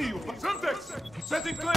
me, you Semtex! Setting claim!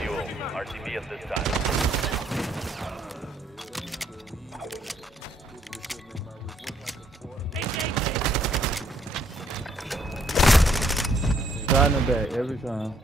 Fuel. RTB at this time. Trying the back every time.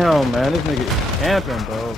Damn, man, this nigga is camping, bro.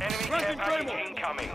Enemy care Planting package Claymore. incoming.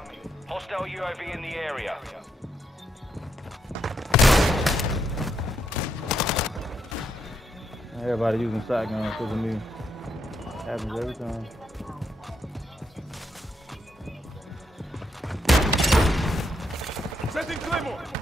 Hostile UAV in the area. Everybody using shotguns because of me. Happens every time. Setting claymore!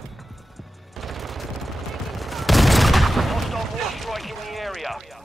Area.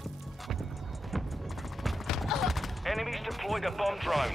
Enemies deployed a bomb drone.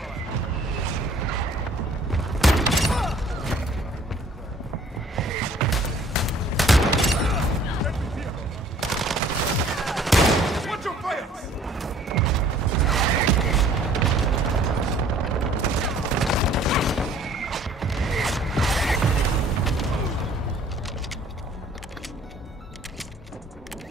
Watch your fire!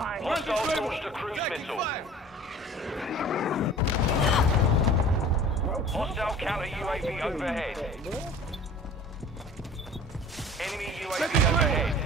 Hostile launched a cruise missile. Hostile counter UAV overhead. Enemy UAV overhead.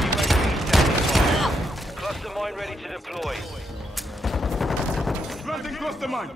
UAV standing by. Cluster mine ready to deploy. Planting cluster mine!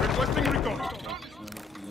Requesting recon!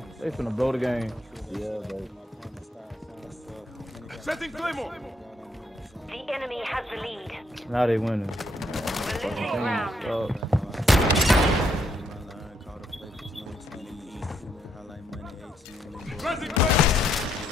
on, they finna blow the game. Yeah, baby. Setting claymore! The enemy has the lead. Now they winning. We're losing ground. Oh,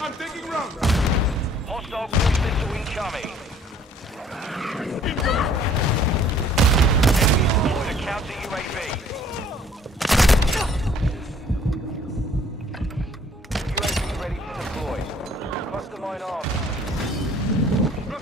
I'm taking round! Hostile cruise missile incoming. Incoming!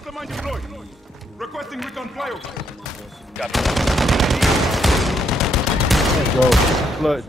Cluster mine deployed! Requesting recon flyover! Copy that. let's go. Clutch.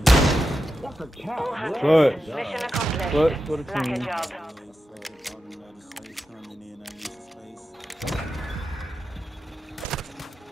All hunters. Good. Mission accomplished. Good for the Like a team. job.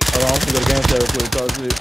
Hold on, I'm gonna go to game chat real quick. Talk shit.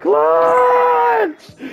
Clutch! Clutch!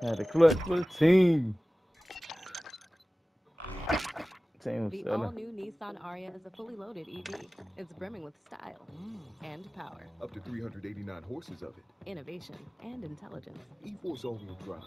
Had the clutch for the team. Team The selling. all-new Nissan Ariya is a fully loaded EV. It's brimming with style and power, Up to 389 horses of it. innovation, and intelligence. e-4ORCE all-wheel drive.